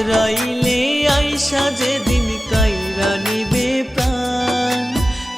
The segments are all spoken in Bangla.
আজরাইলে আইসা যেদিন কাইরা নিবে প্রাণ,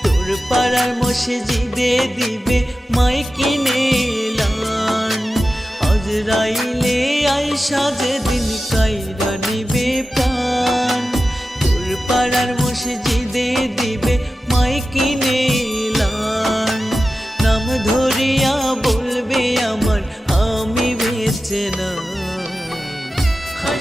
তোর পাড়ার মসজিদে দিবে মাই কিনে লান আজরাইলে আইসা যেদিন কাইরা নিবে প্রাণ, তোর পাড়ার মসজিদে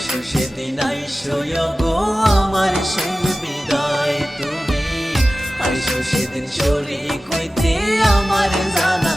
হাসো সেদিন আইসো গো আমার সেই বিদায় তুমি। আইসো সেদিন শরীর হইতে আমার জানা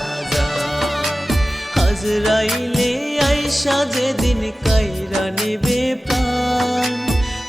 হাজরাইলে আইসা যেদিন কাইরা নেবে প্রাণ,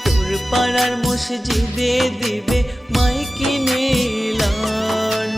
তোর পাড়ার মসজিদে দিবে মাইকিনে লান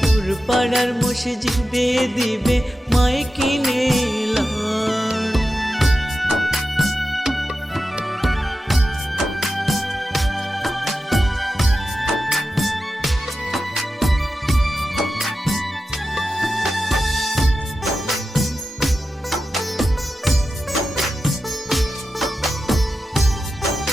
তোর পাড়ার মসজিদে দিবে মাইকিনে লান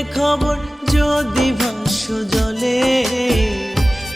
শুনিলে খবর যদি ভাষ্য জলে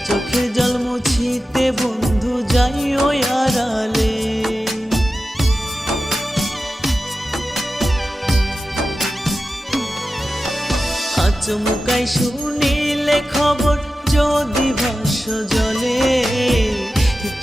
চোখের জল মুছিতে বন্ধু যাইও আড়ালে। আচমকাই শুনিলে খবর যদি ভাষ্য জলে,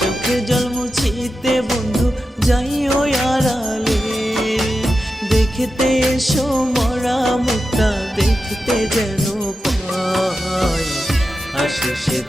চোখে জল মুছিতে বন্ধু যাই যাইও আড়ালে। দেখতে এসো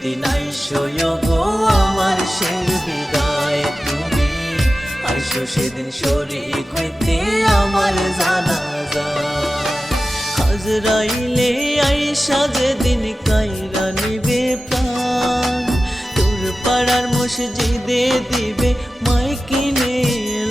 আসো সেদিন আইসো গো, আমার শের বিদায় তুমি। আসো সেদিন শরীর হইতে আমার জানা যায় হাজরাইলে আইসা যেদিন কাইরা নিবে প্রাণ। তোর পাড়ার মসজিদে দিবে মাইকিনে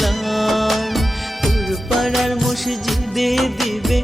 লান তোর পাড়ার মসজিদে দিবে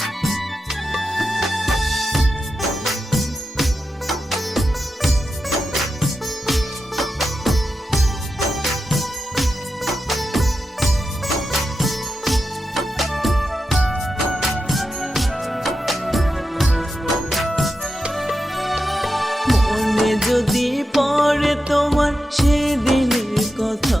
যদি পড়ে তোমার সেদিনের কথা,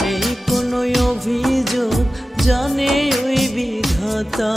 নেই কোনো অভিযোগ, জানে ওই বিধাতা।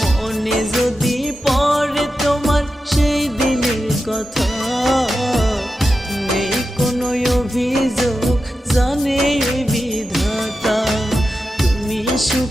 মনে যদি পড়ে তোমার সেই দিনের কথা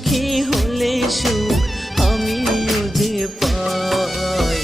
সুখী হলে সুখ আমিও যে পাই।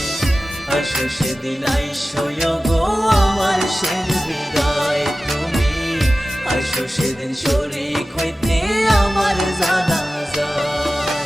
আসো সেদিন আইসো গো আমার শের বিদায়। তুমি আসো সেদিন শরীর হইতে আমার জানা যায়।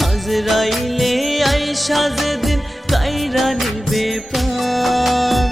হাজরাইলে আইসা যেদিন কাইরা নিবে প্রাণ।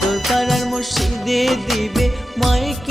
তোর পাড়ার মসজিদে দিবে মাইক